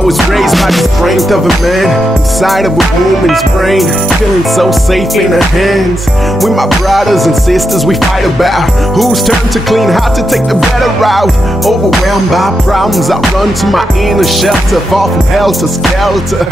I was raised by the strength of a man inside of a woman's brain. Feeling so safe in her hands. With my brothers and sisters, we fight about whose turn to clean, how to take the better route. Overwhelmed by problems, I run to my inner shelter, fall from helter skelter.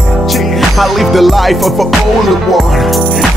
I live the life of an older one.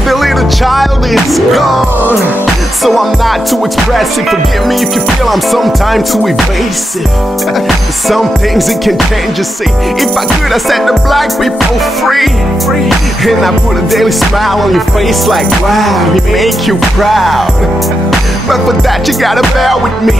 The little child is gone. So I'm not too expressive. Forgive me if you feel I'm sometimes too evasive. Some things it can change, you see. If I could, I set the black people free. And I put a daily smile on your face like, wow, we make you proud. But for that, you gotta bear with me.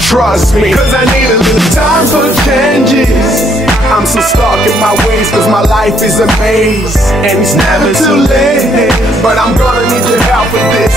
Trust me, cause I need a little time for changes. I'm so stuck in my ways, cause my life is a maze. And it's never too late. But I'm gonna need your help with this.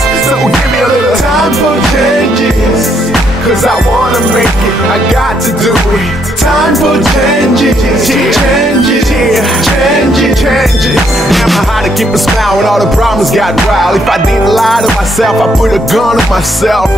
All the problems got wild. If I didn't lie to myself, I put a gun on myself.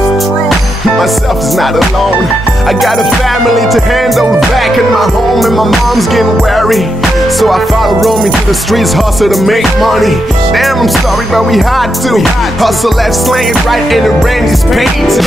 Myself is not alone. I got a family to handle back in my home, and my mom's getting wary. So I follow Romy to the streets, hustle to make money. Damn, I'm sorry, but we had to. Hustle left, slang right, and the rent is tonight.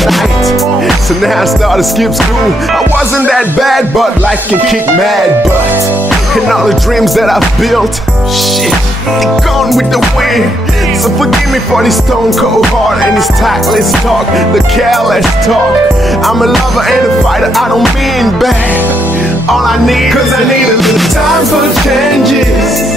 So now I started skip school. I wasn't that bad, but life can kick mad butt. And all the dreams that I've built, shit, they gone with the wind. So forgive me for this stone cold heart and this tactless talk, the careless talk. I'm a lover and a fighter, I don't mean bad. All I need, cause I need a little time for changes.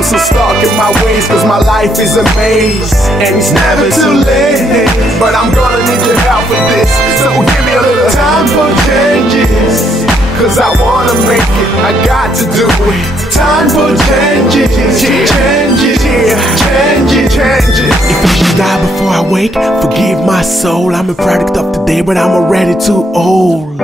I'm so stuck in my ways, cause my life is a maze. And it's never too late. But I'm gonna need your help with this. So give me a little time for changes. Cause I wanna make it, I got to do it. Time for changes, changes, changes, changes. If I should die before I wake, forgive my soul. I'm a product of today, but I'm already too old.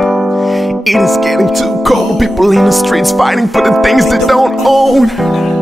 It is getting too cold. People in the streets fighting for the things they don't own.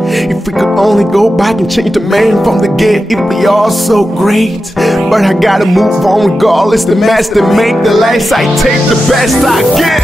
If we could only go back and change the man from the get, it'd be all so great. But I gotta move on regardless. The mess that make the less I take the best I get.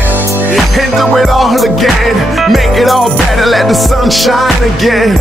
And do it all again. Make it all better, let the sun shine again.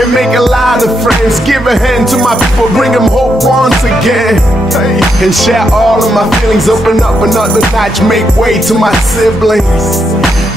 And make a lot of friends. Give a hand to my people, bring them hope once again. And share all of my feelings. Open up another notch, make way to my siblings.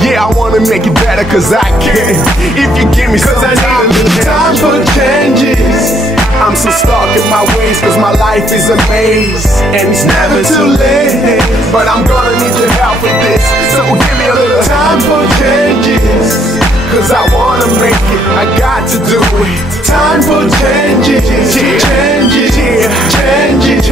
Yeah, I wanna make it better cause I can. If you give me some time, I need a little time for changes. I'm so stuck in my ways cause my life is a maze. And it's never too late. But I'm gonna need your help with this. So give me a little time for changes. Cause I wanna make it, I got to do it. Time for changes, changes,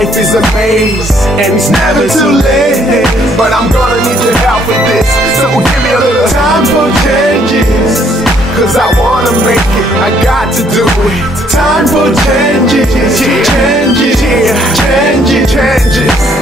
life is a maze And it's never too late. But I'm gonna need your help with this. So give me a little time for changes Cause I wanna make it, I got to do it. Time for changes, changes, changes, changes